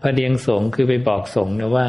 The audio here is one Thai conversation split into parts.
พระเดียงสงคือไปบอกสงนะว่า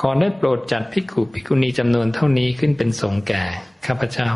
ขอได้โปรดจัดภิกขุภิกขุณีจำนวนเท่านี้ขึ้นเป็นสงแก่ข้าพเจ้า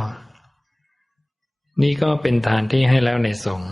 นี่ก็เป็นทานที่ให้แล้วในสง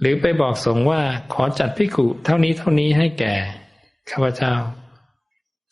หรือไปบอกสงว่าขอจัดภิกขุเท่านี้เท่านี้ให้แก่ข้าพเจ้า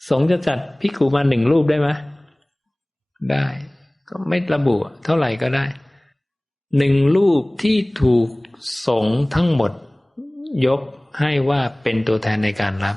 สงจะจัดภิกขุมาหนึ่งรูปได้ไหมได้ ก็ไม่ระบุเท่าไหร่ก็ได้หนึ่งรูปที่ถูกสงทั้งหมดยก ให้ว่าเป็นตัวแทนในการรับ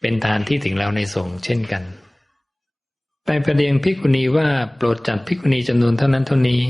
เป็นทานที่ถึงแล้วในสงฆ์เช่นกันไปประเดียงพิกุณีว่าโปรดจัดพิกุณีจำนวนเท่านั้นเท่านี้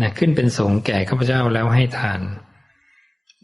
นะขึ้นเป็นสงฆ์แก่ข้าพเจ้าแล้วให้ทาน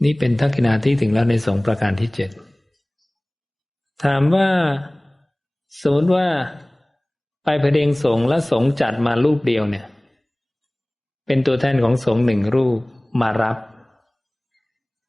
นี่เป็นทักษิณาที่ถึงแล้วในสงฆ์ประการที่เจ็ดถามว่าสมมติว่าไปประเดียงสงฆ์และสงฆ์จัดมารูปเดียวเนี่ย เป็นตัวแทนของสงฆ์หนึ่งรูปมารับ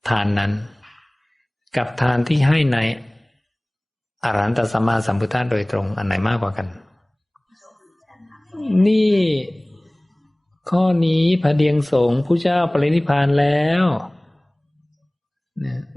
ทานนั้น กับทานที่ให้ในอรันตสัมมาสัมพุทธะโดยตรงอันไหนมากกว่ากัน นี่ข้อนี้พระเดียงสงฆ์ผู้เจ้าปรินิพานแล้ว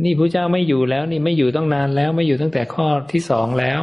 นี่ผู้เจ้าไม่อยู่แล้ว นี่ไม่อยู่ต้องนานแล้ว ไม่อยู่ตั้งแต่ข้อที่สองแล้ว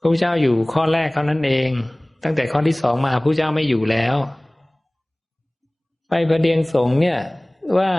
พระเจ้าอยู่ข้อแรกเท่านั้นเอง ตั้งแต่ข้อที่สองมาผู้เจ้าไม่อยู่แล้ว ไปประเดียงสงเนี่ยว่า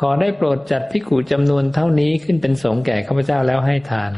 ขอได้โปรดจัดพิกูจำนวนเท่านี้ขึ้นเป็นสงแก่ข้าพเจ้าแล้วให้ทาน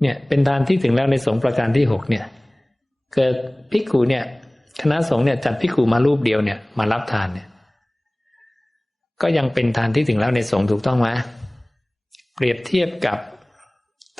เนี่ย เป็นทานที่ถึงแล้วในสงประการที่หกเนี่ย เกิดพิกูเนี่ย คณะสงฆ์เนี่ยจัดพิกูมารูปเดียวเนี่ยมารับทานเนี่ย ก็ยังเป็นทานที่ถึงแล้วในสงถูกต้องไหมเปรียบเทียบกับ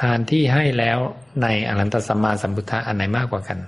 ทานที่ให้แล้วในอรันตสัมมาสัมพุทธะอันไหนมากกว่ากัน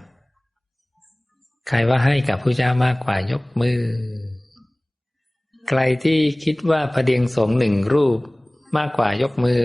ใครว่าให้กับผู้เจ้ามากกว่ายกมือ ใครที่คิดว่าพระเดียงสงหนึ่งรูปมากกว่ายกมือ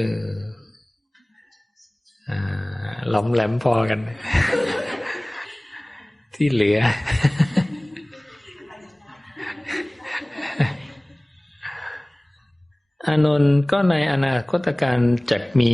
หลอมแหลมพอกัน ที่เหลือ อานนท์ก็ในอนาคตการจะมี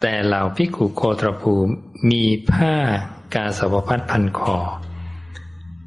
แต่เหล่าพิขุโคตรภูมีผ้ากาสาวพัดพันคอ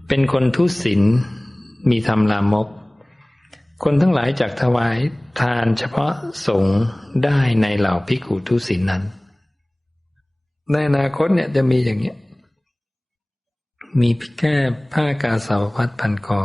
เป็นคนทุศีลมีธรรมลามก คนทั้งหลายจากถวายทานเฉพาะสงฆ์ได้ในเหล่าภิกุทุศีลนั้น ในอนาคตเนี่ยจะมีอย่างเนี้ย มีแค่ผ้ากาสาวพัดพันคอ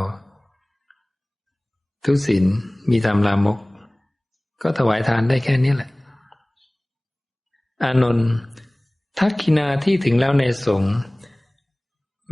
ทุศีลมีธรรมลามก ก็ถวายทานได้แค่นี้แหละ อานนท์ทักขินาที่ถึงแล้วในสงฆ์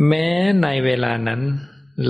แม้ในเวลานั้น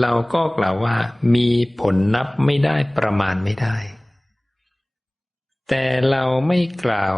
เราก็กล่าวว่ามีผลนับไม่ได้ประมาณไม่ได้ แต่เราไม่กล่าว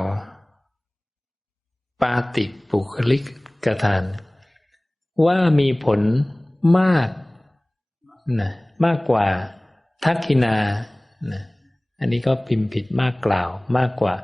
ปาติปุคลิกกทาน ว่ามีผลมากนะมากกว่าทักขินานะอันนี้ก็พิมพ์ผิดมากกล่าวมากกว่า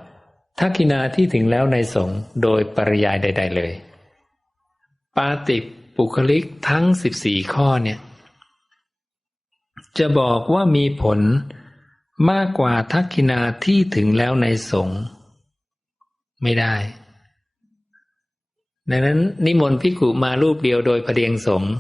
ทักขินาที่ถึงแล้วในสงฆ์โดยปริยายใด ๆ เลย ปาติบุคลิกทั้งสิบสี่ข้อเนี่ย จะบอกว่ามีผลมากกว่าทักขินาที่ถึงแล้วในสงฆ์ไม่ได้ ดังนั้นนิมนต์พิกุมารูปเดียวโดยพเดียงสงฆ์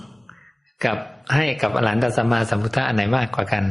กับให้กับอรหันตสัมมาสัมพุทธะอันไหนมากกว่ากัน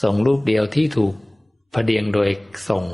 สงรูปเดียวที่ถูกพเดียงโดยสง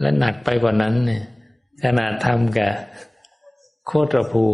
และหนักไปกว่านั้นเนี่ยขนาดทำกับโคตรภู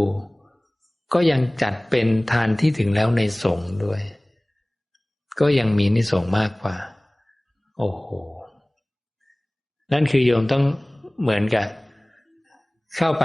ก็ยังจัดเป็นทานที่ถึงแล้วในสงฆ์ด้วย ก็ยังมีนิสงมากกว่า โอ้โห นั่นคือโยมต้องเหมือนกับ เข้าไป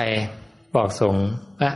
บอกสงฆ์ว่า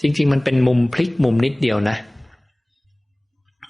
จริง ๆ มันเป็นมุมพลิกมุมนิดเดียวนะ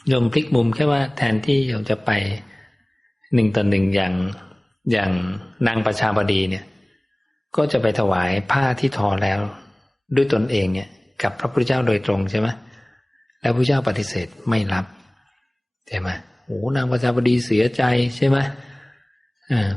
โยมพลิกมุมแค่ว่าแทนที่โยมจะไปหนึ่งต่อหนึ่งอย่างอย่างนางประชาบดีเนี่ย ก็จะไปถวายผ้าที่ทอแล้วด้วยตนเองเนี่ย กับพระพุทธเจ้าโดยตรงใช่ไหมแล้วพระเจ้าปฏิเสธไม่รับใช่ไหมโอ้นางประชาบดีเสียใจใช่ไหม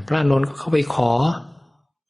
พระนนท์ก็เข้าไปขอ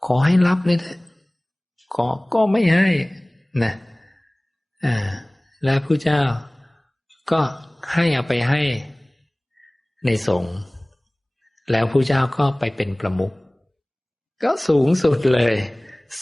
ขอให้รับเลยขอก็ไม่ให้นะแล้วพระเจ้าก็ให้เอาไปให้ในสงฆ์แล้วพระเจ้าก็ไปเป็นประมุขก็สูงสุดเลย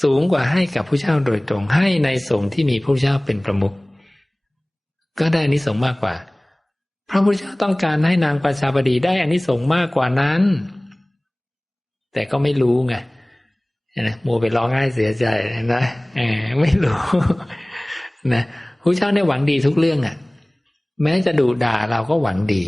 สูงกว่าให้กับผู้เจ้าโดยตรง ให้ในสงฆ์ที่มีผู้เจ้าเป็นประมุขก็ได้อนิสงมากกว่า พระพุทธเจ้าต้องการให้นางประชาบดีได้อนิสงส์มากกว่านั้น แต่ก็ไม่รู้ไงนะมัวไปร้องไห้เสียใจนะเออไม่รู้นะพระเจ้าเนี่ยหวังดีทุกเรื่องอะ่ะ แม้จะดุด่าเราก็หวังดี